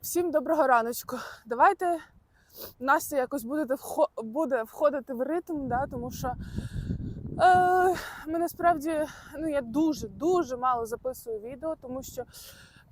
Всім доброго раночку. Давайте Настя якось вхо- буде входити в ритм, да, тому що е, ми насправді ну, я дуже дуже мало записую відео, тому що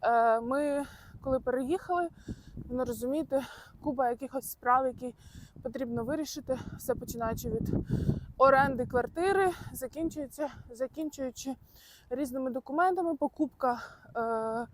е, ми, коли переїхали, ну розумієте, купа якихось справ, які потрібно вирішити, все починаючи від оренди квартири, закінчується, закінчуючи різними документами, покупка. Е,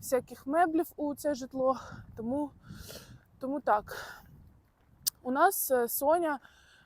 всяких меблів у це житло. Тому, тому так. У нас е, Соня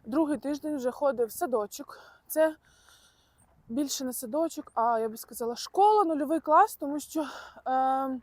другий тиждень вже ходить в садочок. Це більше не садочок, а я би сказала, школа, нульовий клас, тому що е,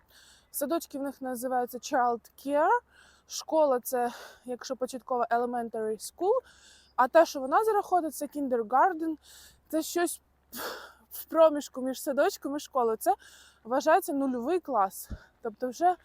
садочки в них називаються Child Care. Школа це, якщо початкова elementary school, а те, що вона зараз ходить, це kindergarten, це щось в проміжку між садочком і школою. Це вважається нульовий клас. Тобто, вже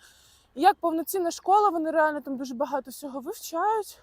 як повноцінна школа, вони реально там дуже багато всього вивчають.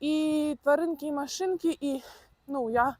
І тваринки, і машинки, і ну, я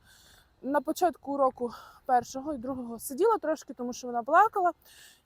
на початку уроку першого і другого сиділа трошки, тому що вона плакала.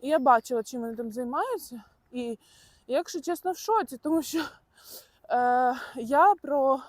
І я бачила, чим вони там займаються. І, якщо чесно, в шоці, тому що е, я про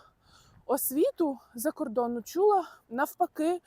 освіту закордонну чула навпаки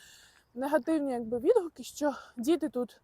негативні якби, відгуки, що діти тут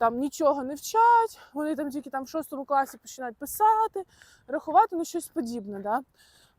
там нічого не вчать, вони там тільки там в шостому класі починають писати, рахувати, ну щось подібне. Да?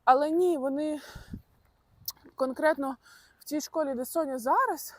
Але ні, вони конкретно в тій школі, де Соня зараз,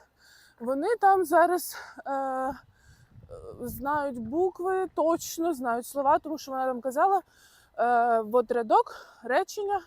вони там зараз е, знають букви, точно знають слова, тому що вона там казала, е, от рядок, речення,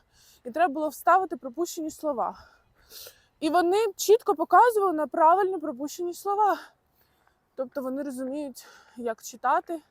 і треба було вставити пропущені слова. І вони чітко показували на правильно пропущені слова. Тобто вони розуміють, як читати,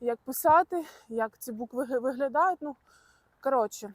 як писати, як ці букви виглядають. Ну, коротше.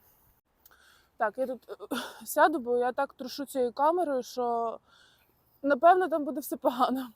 Так, я тут сяду, бо я так трушу цією камерою, що напевно там буде все погано.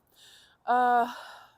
Е,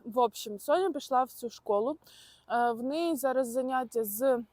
в общем, Соня пішла в цю школу. Е, в неї зараз заняття з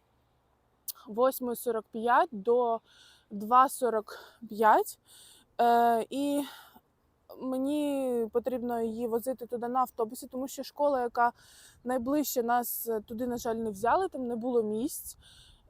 8.45 до 2.45. Е, і мені потрібно її возити туди на автобусі, тому що школа, яка найближче нас е, туди, на жаль, не взяли, там не було місць.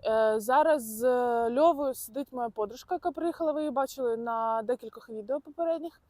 Е, Зараз з е, Льовою сидить моя подружка, яка приїхала, ви її бачили на декількох відео попередніх.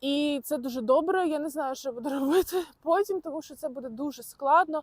І це дуже добре. Я не знаю, що буду робити потім, тому що це буде дуже складно.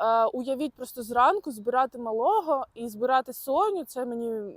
Е, Уявіть просто зранку збирати малого і збирати Соню. Це мені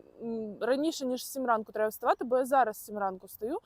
раніше, ніж 7 ранку треба вставати, бо я зараз 7 ранку встаю.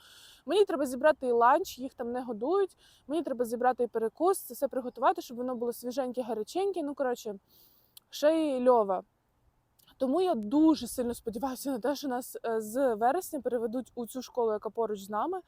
Мені треба зібрати і ланч, їх там не годують. Мені треба зібрати і перекус, це все приготувати, щоб воно було свіженьке, гаряченьке. Ну, коротше, ще й льова. Тому я дуже сильно сподіваюся на те, що нас е, з вересня переведуть у цю школу, яка поруч з нами.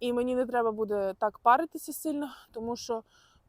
І мені не треба буде так паритися сильно, тому що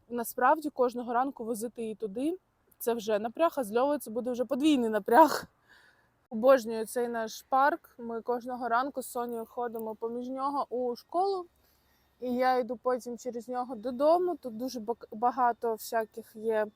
насправді кожного ранку возити її туди це вже напряг, а з Льовою це буде вже подвійний напряг. Обожнюю цей наш парк. Ми кожного ранку з Сонею ходимо поміж нього у школу. І я йду потім через нього додому. Тут дуже багато всяких є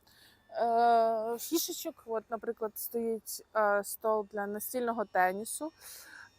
е, фішечок. От, наприклад, стоїть е, стол для настільного тенісу.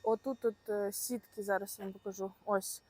Отут тут е, сітки, зараз я вам покажу. Ось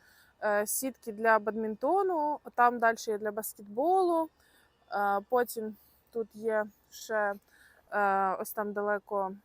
сітки для бадмінтону, там далі є для баскетболу. Е, потім тут є ще е, ось там далеко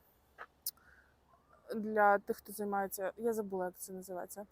для тих, хто займається. Я забула, як це називається.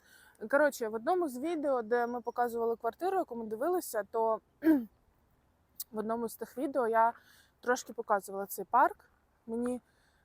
Коротше, в одному з відео, де ми показували квартиру, яку ми дивилися, то в одному з тих відео я трошки показувала цей парк. Мені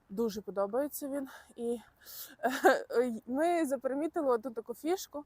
дуже подобається він. І е, ми запримітили оту таку фішку.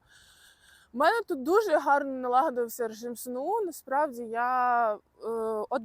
У мене тут дуже гарно налагодився режим СНУ. Насправді я е, од...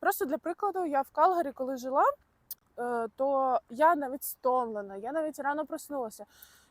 просто для прикладу, я в Калгарі, коли жила, е, то я навіть стомлена, я навіть рано проснулася.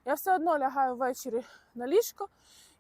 Я все одно лягаю ввечері на ліжко,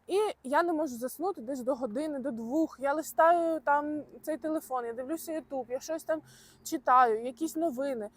і я не можу заснути десь до години, до двох. Я листаю там цей телефон, я дивлюся Ютуб, я щось там читаю, якісь новини.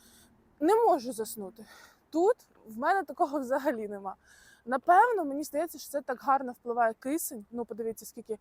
Не можу заснути. Тут в мене такого взагалі нема. Напевно, мені здається, що це так гарно впливає кисень. Ну, подивіться, скільки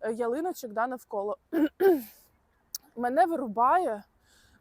е, ялиночок да, навколо. Мене вирубає.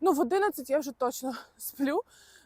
Ну, в 11 я вже точно сплю.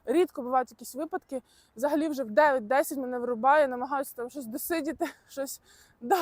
Рідко бувають якісь випадки. Взагалі вже в 9-10 мене вирубає, намагаюся там щось досидіти, щось до,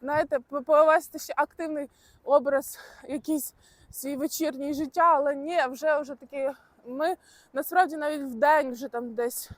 знаєте, повести ще активний образ якийсь свій вечірній життя, але ні, вже вже такі. Ми насправді навіть в день, вже там десь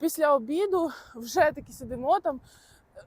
після обіду, вже таки сидимо там.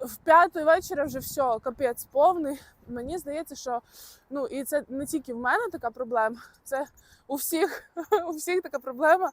В п'ятої вечора вже все, капець повний. Мені здається, що ну і це не тільки в мене така проблема, це у всіх, у всіх така проблема.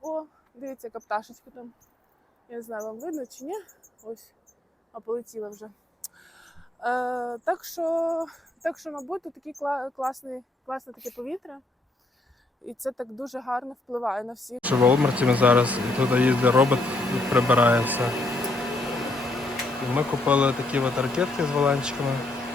О, дивіться, яка пташечка там. Я не знаю, вам видно чи ні. Ось, а полетіла вже. Е, так що, так що, мабуть, тут такий класний, класне таке повітря. І це так дуже гарно впливає на всіх. Що в Волмарті ми зараз і туди їздить робот і прибирає все. І ми купили такі от ракетки з воланчиками.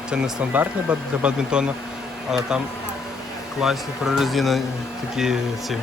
Це не стандартні для бадмінтону, але там класні прорезинені такі ці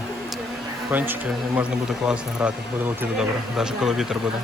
кончики, і можна буде класно грати, буде летіти добре, навіть коли вітер буде.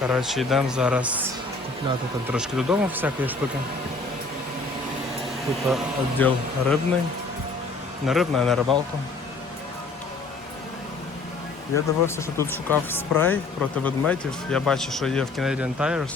Коротше, йдемо зараз купляти там трошки додому всякої штуки. Тут відділ рибний. Не рибний, а на рибалку. Я дивився, що тут шукав спрей проти ведмедів. Я бачу, що є в Canadian Tires,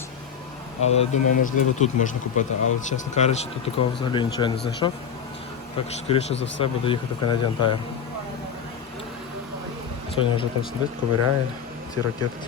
але думаю, можливо, тут можна купити. Але, чесно кажучи, тут такого взагалі нічого не знайшов. Так що, скоріше за все, буду їхати в Canadian Tire. Сьогодні вже там сидить, ковиряє ці ракетки.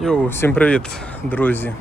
Йоу, всім привіт, друзі!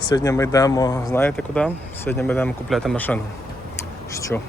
Сьогодні ми йдемо, знаєте куди? Сьогодні ми йдемо купляти машину. Що?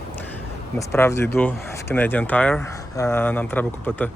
Насправді йду в Canadian Tire. Е, Нам треба купити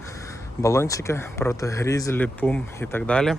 балончики проти грізелі, пум і так далі.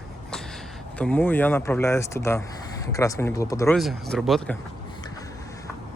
Тому я направляюсь туди. Якраз мені було по дорозі з роботки.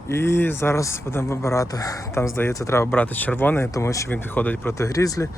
І зараз будемо вибирати. Там, здається, треба брати червоний, тому що він підходить проти грізлі,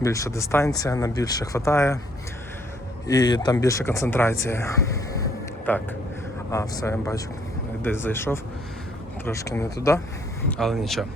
більша дистанція, нам більше хватає. І там більша концентрація. Так. А, все, я бачу. Десь зайшов. Трошки не туди, але нічого.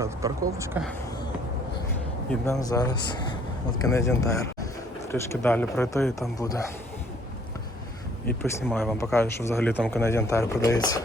Схати парковочка. Йдемо зараз от Canadian Tire. Трішки далі пройти і там буде. І поснімаю вам, покажу, що взагалі там Canadian Tire продається.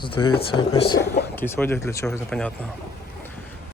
Тут здається якось, якийсь одяг для чогось непонятного.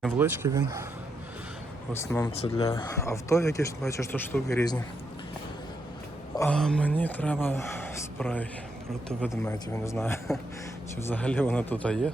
Невеличкий він. В основному це для авто якісь бачу, що штуки різні. А мені треба спрей проти ведмедів, не знаю, чи взагалі воно тут є.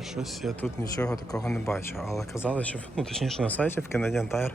Щось я тут нічого такого не бачу, але казали, що ну точніше на сайті в Canadian Tire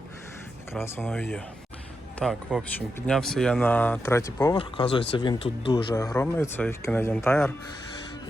якраз воно і є. Так, в общем, піднявся я на третій поверх, оказується, він тут дуже огромний, цей Canadian Tire.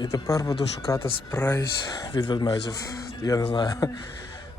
І тепер буду шукати спрей від ведмедів. Я не знаю.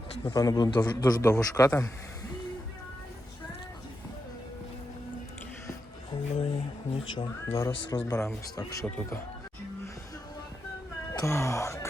Тут, напевно, буду дуже довго шукати. Але нічого, зараз розберемось. Так, що тут. Так.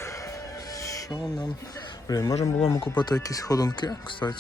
Що нам. Блін, можемо було ми купити якісь ходунки, кстати.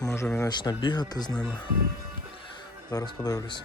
Може він почне бігати з ними. Зараз подивлюсь.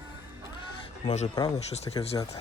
Може правда щось таке взяти.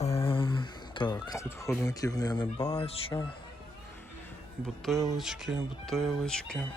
Ем, так, тут ходунків я не бачу. Бутилочки, бутилочки.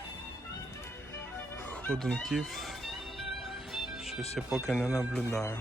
Ходунків. Щось я поки не наблюдаю.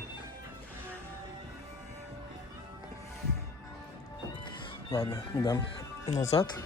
Ладно, йдемо назад.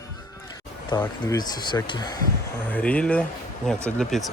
Так, дивіться, всякі грілі. Ні, це для піци.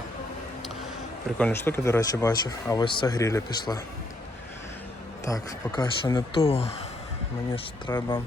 Прикольні штуки, до речі, бачив. А ось це грілі пішла. Так, поки що не то. Мені ж треба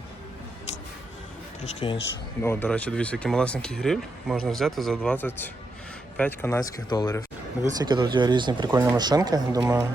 трошки інше. О, до речі, дивіться, який малесенький гриль можна взяти за 25 канадських доларів. Дивіться, які тут є різні прикольні машинки. Думаю,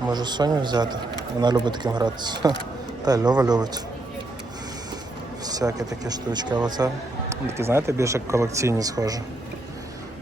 можу Соню взяти. Вона любить таким гратися. Та Льова любить. Всякі такі штучки. А оце такі, знаєте, більше колекційні схожі.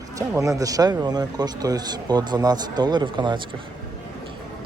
Хоча вони дешеві, вони коштують по 12 доларів канадських.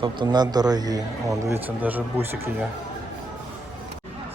Тобто недорогі. О, дивіться, навіть бусики є.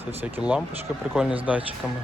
Це всякі лампочки прикольні з датчиками.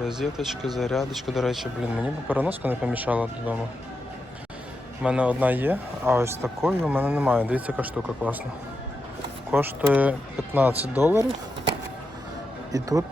Розеточки, зарядочки, до речі, блін, мені б переноска не помішала додому. У мене одна є, а ось такої у мене немає. Дивіться, яка штука класна. Коштує 15 доларів. І тут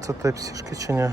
це тайп-сішки чи ні?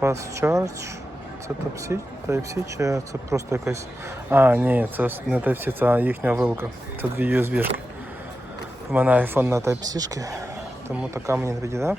Fast Charge. Це Type-C? Чи це просто якась. А, ні, це не Type-C, це їхня вилка. Це дві USB-шки. У мене iPhone на Type-C, тому така мені не підійде.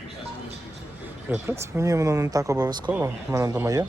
В принципі, мені воно не так обов'язково, в мене вдома є.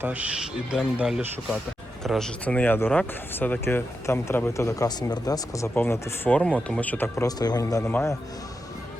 Тож ідемо далі шукати. Коротше, це не я дурак. Все-таки там треба йти до Customer Desk, заповнити форму, тому що так просто його ніде немає.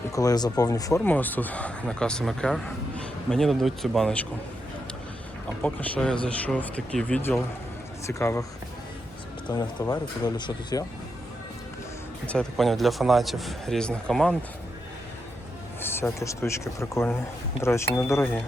І коли я заповню форму ось тут на Customer Care, мені дадуть цю баночку. А поки що я зайшов в такий відділ цікавих спортивних товарів, подивлюсь, що тут є. Це я так поняв для фанатів різних команд. Всякі штучки прикольні. До речі, недорогі.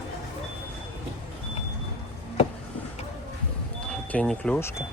Хокейні клюшки.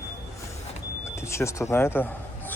Такі чисто, знаєте,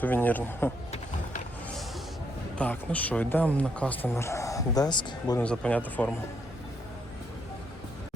сувенірні. Так, ну що, йдемо на Customer Desk, будемо заповняти форму.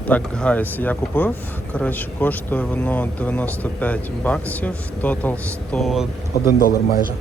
Так, гайс, я купив. Коротше, коштує воно 95 баксів, тотал 101 долар майже.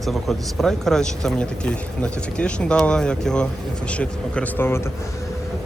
Це виходить спрей, коротше, там мені такий notification дала, як його інфощит використовувати.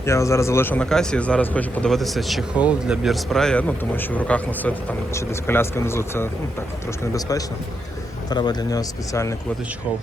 Я зараз залишу на касі і зараз хочу подивитися чехол для бір спрея, ну тому що в руках носити там чи десь коляски внизу це ну, так, трошки небезпечно. Треба для нього спеціальний купити чехол.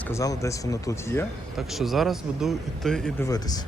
Сказали, десь воно тут є, так що зараз буду йти і дивитись.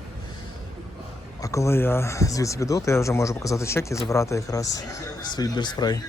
А коли я звідси піду, то я вже можу показати чек і забрати якраз свій бірспрей.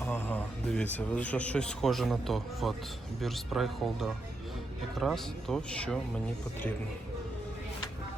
Ага, дивіться, вже щось схоже на то. От, бірспрей холдер. Якраз то, що мені потрібно.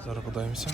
Зараз подивимося.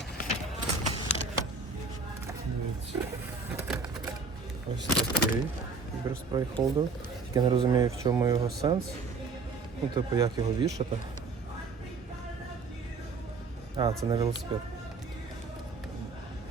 Ось такий бірспрей холдер. Тільки не розумію, в чому його сенс. Ну, типу, як його вішати. А, це на велосипед.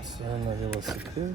Це на велосипед.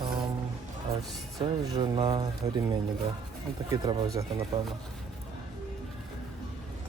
А ось це вже на ремені, да. Ну такий треба взяти, напевно.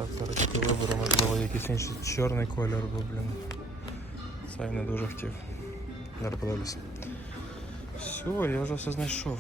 Так, зараз тільки виберу, можливо, якийсь інший чорний колір, бо, блін. Це я не дуже хотів. Зараз подивлюся. Все, я вже все знайшов.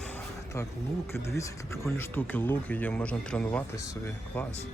Так, луки, дивіться, які прикольні штуки. Луки є, можна тренуватись собі. Клас.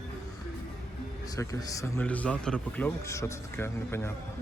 Всякі сигналізатори покльовок, що це таке, непонятно.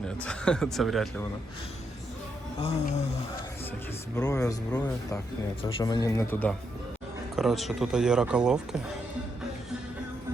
Ні, це, це вряд ли воно. Всякі зброя, зброя. Так, ні, це вже мені не туди. Коротше, тут є раколовки.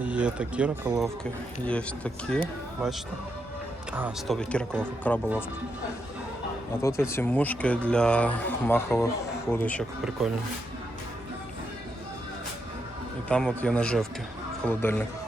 Є такі раколовки, є такі, бачите? А, стоп, які раколовки, краболовки. А тут є ці мушки для махових удочок, прикольні. І там от є наживки в холодильниках.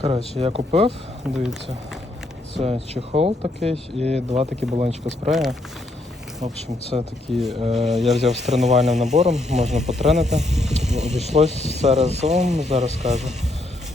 Коротше, я купив, дивіться, це чехол такий і два такі балончика спрея. В общем, це такі, е, я взяв з тренувальним набором, можна потренити. Обійшлось все разом, зараз скажу.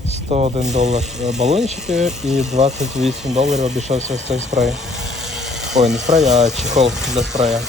101 долар балончики і 28 доларів обійшовся ось цей спрей. Ой, не спрей, а чехол для спрея.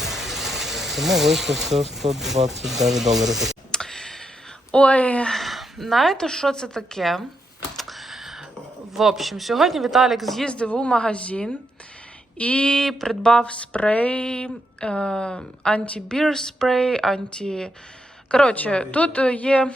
Тому вийшло все 129 доларів. Ой, знаєте, що це таке? В общем, сьогодні Віталік з'їздив у магазин і придбав спрей, е, анті-бір спрей, анті. Коротше, тут є.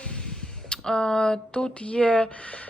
е, Тут є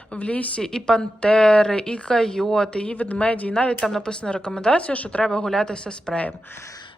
в лісі і пантери, і койоти, і ведмеді, і навіть там написана рекомендація, що треба гулятися спреєм.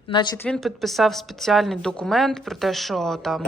Значить, він підписав спеціальний документ про те, що там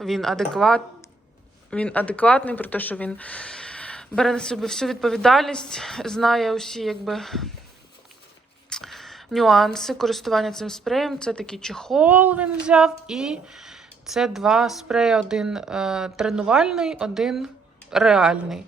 він адекват, він адекватний, про те, що він бере на себе всю відповідальність, знає усі якби нюанси користування цим спреєм. Це такий чехол він взяв, і це два спреї: один е, тренувальний, один реальний.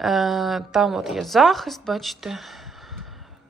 Е, там от є захист, бачите.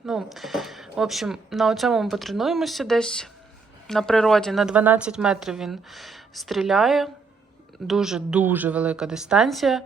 Ну, в общем, на цьому ми потренуємося десь на природі. На 12 метрів він стріляє. Дуже-дуже велика дистанція.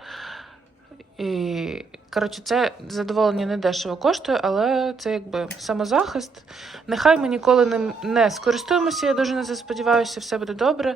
І, коротше, це задоволення не дешево коштує, але це якби самозахист. Нехай ми ніколи ним не скористуємося, я дуже на це сподіваюся, все буде добре.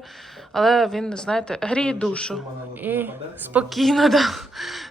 Але він, знаєте, гріє душу. І спокійно, да,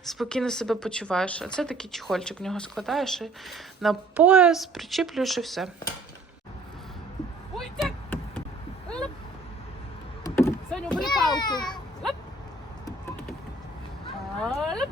спокійно себе почуваєш. А це такий чехольчик, в нього складаєш і на пояс, причіплюєш і все. Ой, так! Саню, бери палку. Лап. Лап.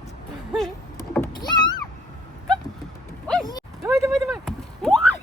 Ой, давай, давай, давай. Ой!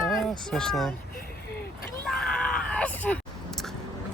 А, смішно.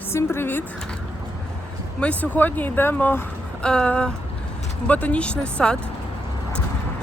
Всім привіт! Ми сьогодні йдемо е, в ботанічний сад.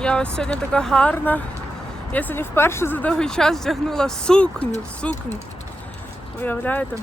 Я ось сьогодні така гарна. Я сьогодні вперше за довгий час вдягнула сукню, сукню. Уявляєте?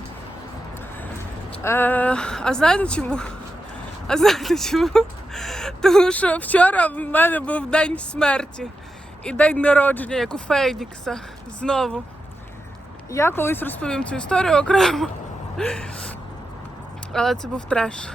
Е, а знаєте чому? А знаєте чому? Тому що вчора в мене був день смерті і день народження, як у Фейдікса. Знову. Я колись розповім цю історію окремо. Але це був треш.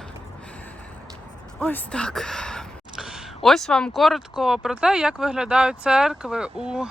Ось так. Ось вам коротко про те, як виглядають церкви у е,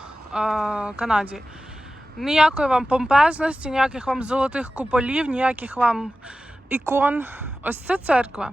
Канаді. Ніякої вам помпезності, ніяких вам золотих куполів, ніяких вам ікон. Ось це церква.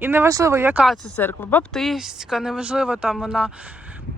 І неважливо, яка це церква, баптистська, неважливо, там вона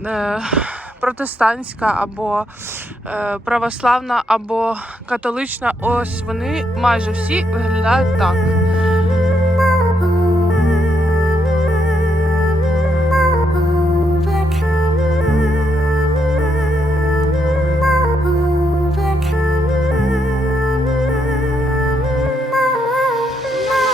е, протестантська або е, православна, або католична. Ось вони майже всі виглядають так.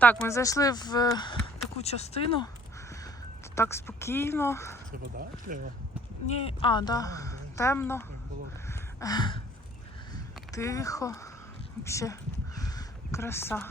Так, ми зайшли в е, таку частину. Тут так спокійно. Це вода сліва? Ні, а, да. Темно, тихо. Взагалі краса.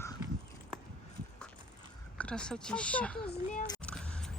Красотіща.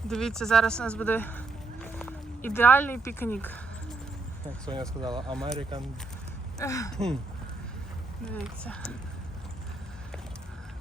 Дивіться, зараз у нас буде ідеальний пікнік. Як Соня сказала, American. Дивіться.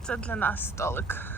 Це для нас столик.